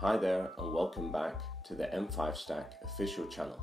Hi there, and welcome back to the M5 Stack official channel.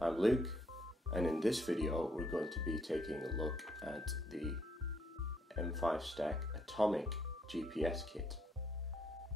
I'm Luke, and in this video, we're going to be taking a look at the M5 Stack Atomic GPS kit.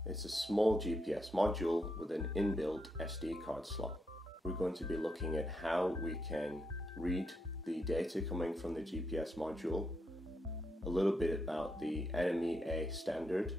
It's a small GPS module with an inbuilt SD card slot. We're going to be looking at how we can read the data coming from the GPS module, a little bit about the NMEA standard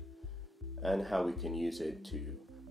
and how we can use it to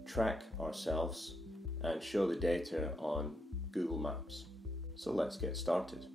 track ourselves and show the data on Google Maps. So let's get started.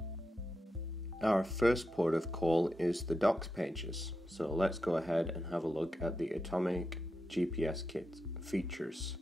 Our first port of call is the docs pages. So let's go ahead and have a look at the Atomic GPS kit features.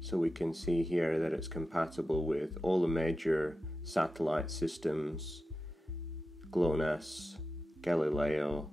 So we can see here that it's compatible with all the major satellite systems, GLONASS, Galileo,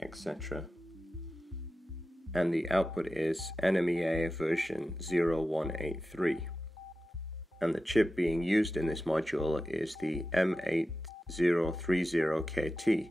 etc and the output is NMEA version 0183. And the chip being used in this module is the M8030KT,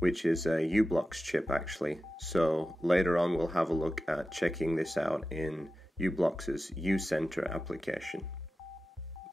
which is a u-blox chip actually. So later on we'll have a look at checking this out in u-blox's U-Center application.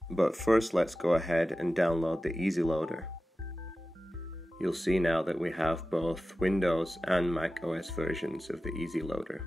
But first let's go ahead and download the EasyLoader you'll see now that we have both Windows and Mac OS versions of the EasyLoader.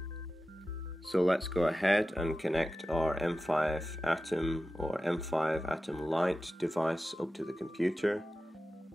So let's go ahead and connect our M5 Atom or M5 Atom Lite device up to the computer.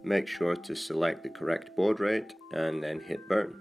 Make sure to select the correct baud rate and then hit burn.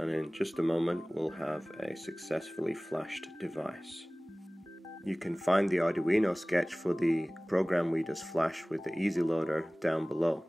And in just a moment we'll have a successfully flashed device. You can find the Arduino sketch for the program we just flashed with the EasyLoader down below.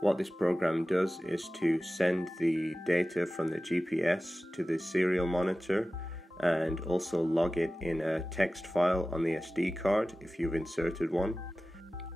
What this program does is to send the data from the GPS to the serial monitor and also log it in a text file on the SD card if you've inserted one.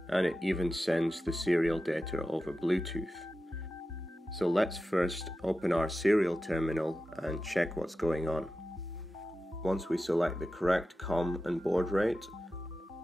And it even sends the serial data over Bluetooth. So let's first open our serial terminal and check what's going on. Once we select the correct COM and baud rate,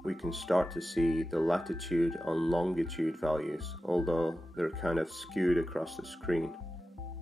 we can start to see the latitude and longitude values, although they're kind of skewed across the screen.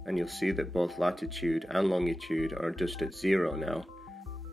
And you'll see that both latitude and longitude are just at zero now.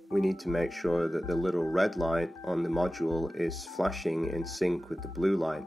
We need to make sure that the little red light on the module is flashing in sync with the blue light.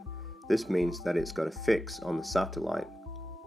This means that it's got a fix on the satellite.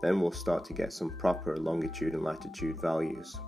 Then we'll start to get some proper longitude and latitude values.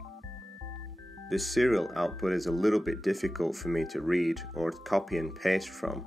This serial output is a little bit difficult for me to read or copy and paste from.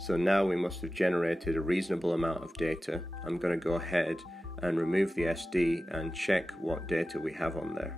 So now we must have generated a reasonable amount of data. I'm going to go ahead and remove the SD and check what data we have on there.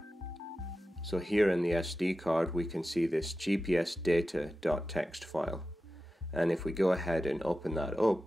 So here in the SD card we can see this GPS data.txt file. And if we go ahead and open that up,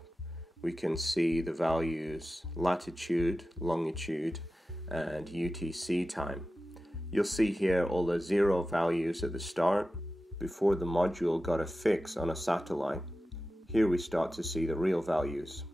we can see the values latitude, longitude, and UTC time. You'll see here all the zero values at the start before the module got a fix on a satellite. Here we start to see the real values.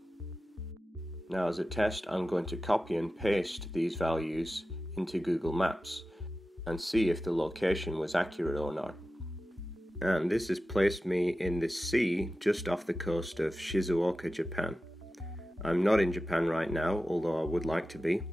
Now as a test I'm going to copy and paste these values into Google Maps and see if the location was accurate or not. And this has placed me in the sea just off the coast of Shizuoka, Japan. I'm not in Japan right now, although I would like to be.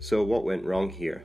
So what went wrong here?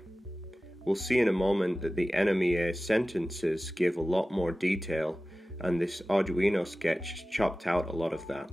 We'll see in a moment that the NMEA sentences give a lot more detail and this Arduino sketch chopped out a lot of that.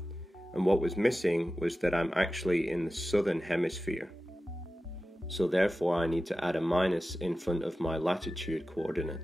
And what was missing was that I'm actually in the southern hemisphere. So therefore I need to add a minus in front of my latitude coordinate.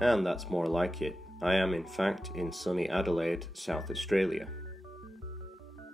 And that's more like it. I am in fact in sunny Adelaide, South Australia.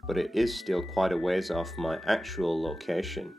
But it is still quite a ways off my actual location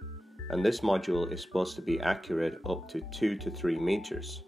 and this module is supposed to be accurate up to 2 to 3 meters.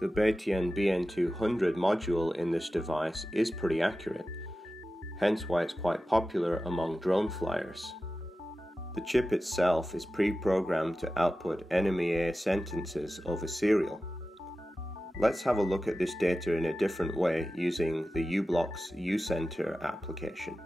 The Beitian BN200 module in this device is pretty accurate, hence why it's quite popular among drone flyers. The chip itself is pre-programmed to output NMEA sentences over serial. Let's have a look at this data in a different way using the u-blox U-Center application.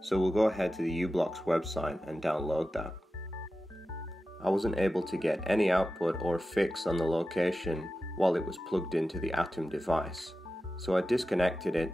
So we'll go ahead to the u-blox website and download that. I wasn't able to get any output or fix on the location while it was plugged into the Atom device, so I disconnected it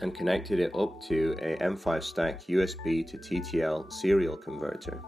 and connected it up to a M5 stack USB to TTL serial converter.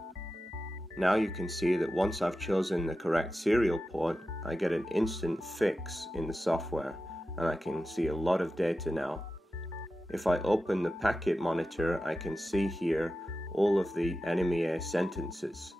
Now you can see that once I've chosen the correct serial port, I get an instant fix in the software and I can see a lot of data now. If I open the packet monitor, I can see here all of the NMEA sentences.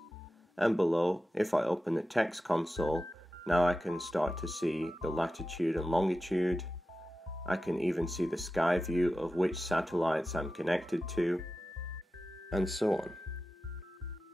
And below, if I open the text console, now I can start to see the latitude and longitude. I can even see the sky view of which satellites I'm connected to, and so on.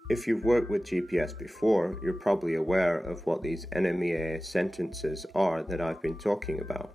If you've worked with GPS before, you're probably aware of what these NMEA sentences are that I've been talking about.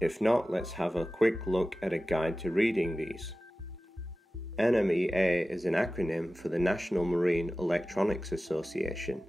If not, let's have a quick look at a guide to reading these. NMEA is an acronym for the National Marine Electronics Association,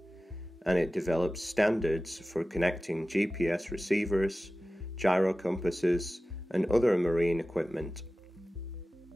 and it develops standards for connecting GPS receivers, gyro compasses, and other marine equipment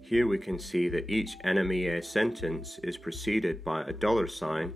here we can see that each NMEA sentence is preceded by a dollar sign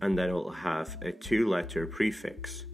and then it will have a two letter prefix.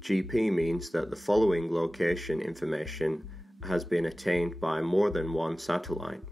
GP means that the following location information has been attained by more than one satellite.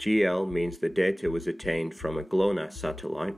GL means the data was attained from a GLONASS satellite.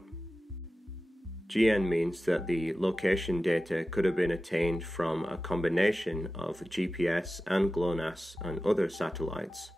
GN means that the location data could have been attained from a combination of GPS and GLONASS and other satellites.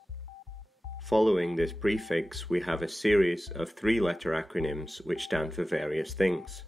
Following this prefix, we have a series of three letter acronyms which stand for various things,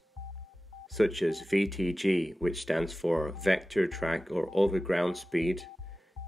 such as VTG, which stands for Vector Track or Overground Speed,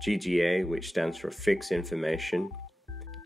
GGA, which stands for Fix Information,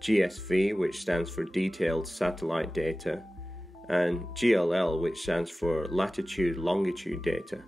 GSV, which stands for Detailed Satellite Data, and GLL, which stands for latitude longitude data,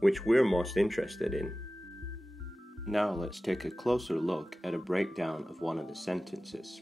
which we're most interested in. Now let's take a closer look at a breakdown of one of the sentences.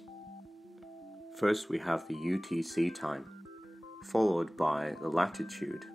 First we have the UTC time, followed by the latitude.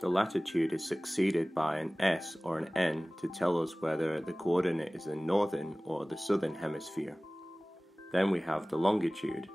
The latitude is succeeded by an S or an N to tell us whether the coordinate is the northern or the southern hemisphere. Then we have the longitude,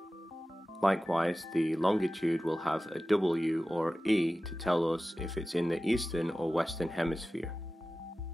Likewise, the longitude will have a W or E to tell us if it's in the eastern or western hemisphere.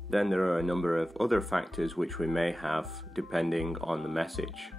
Then there are a number of other factors which we may have depending on the message.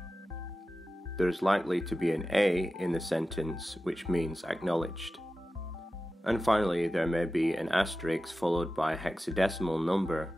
There's likely to be an A in the sentence which means acknowledged. And finally, there may be an asterisk followed by a hexadecimal number,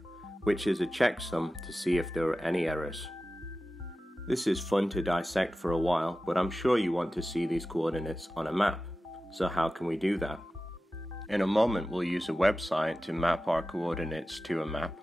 which is a checksum to see if there are any errors. This is fun to dissect for a while, but I'm sure you want to see these coordinates on a map. So how can we do that? In a moment we'll use a website to map our coordinates to a map,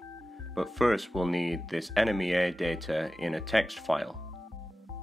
but first we'll need this NMEA data in a text file.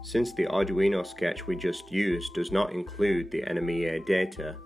Since the Arduino sketch we just used does not include the NMEA data,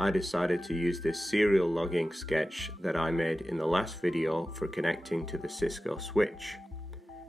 I decided to use this serial logging sketch that I made in the last video for connecting to the Cisco switch.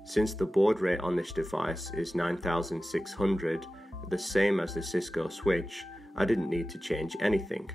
Since the baud rate on this device is 9600, the same as the Cisco switch, I didn't need to change anything.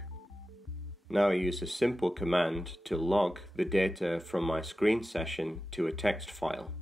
Now I use a simple command to log the data from my screen session to a text file.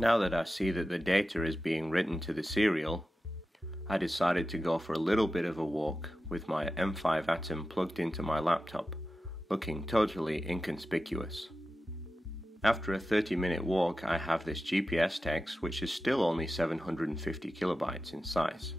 Now that I see that the data is being written to the serial, I decided to go for a little bit of a walk with my M5 Atom plugged into my laptop, looking totally inconspicuous. After a 30 minute walk, I have this GPS text, which is still only 750 kilobytes in size.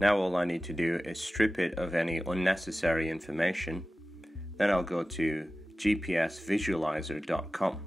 Now all I need to do is strip it of any unnecessary information. Then I'll go to gpsvisualizer.com.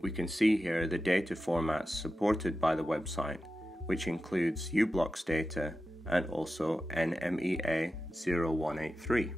We can see here the data formats supported by the website, which includes u-blox data and also NMEA 0183.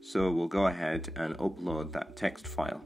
So we'll go ahead and upload that text file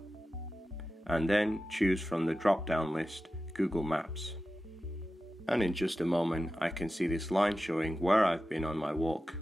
and then choose from the drop down list Google Maps. And in just a moment, I can see this line showing where I've been on my walk.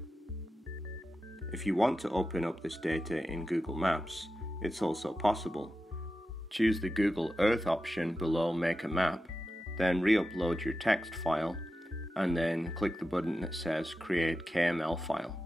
If you want to open up this data in Google Maps, it's also possible. Choose the Google Earth option below Make a Map, then re upload your text file, and then click the button that says Create KML file.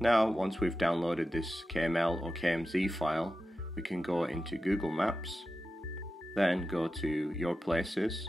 Now, once we've downloaded this KML or KMZ file, we can go into Google Maps, then go to Your Places.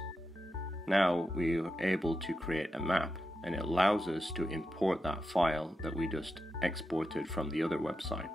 Now we are able to create a map and it allows us to import that file that we just exported from the other website.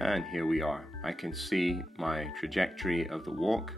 And here we are. I can see my trajectory of the walk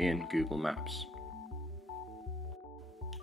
in Google Maps.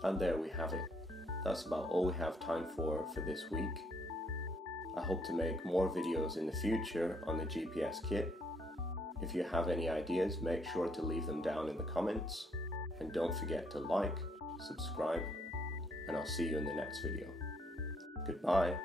And there we have it. that's about all we have time for for this week. I hope to make more videos in the future on the GPS kit. If you have any ideas, make sure to leave them down in the comments. And don't forget to like, subscribe, and I'll see you in the next video. Goodbye.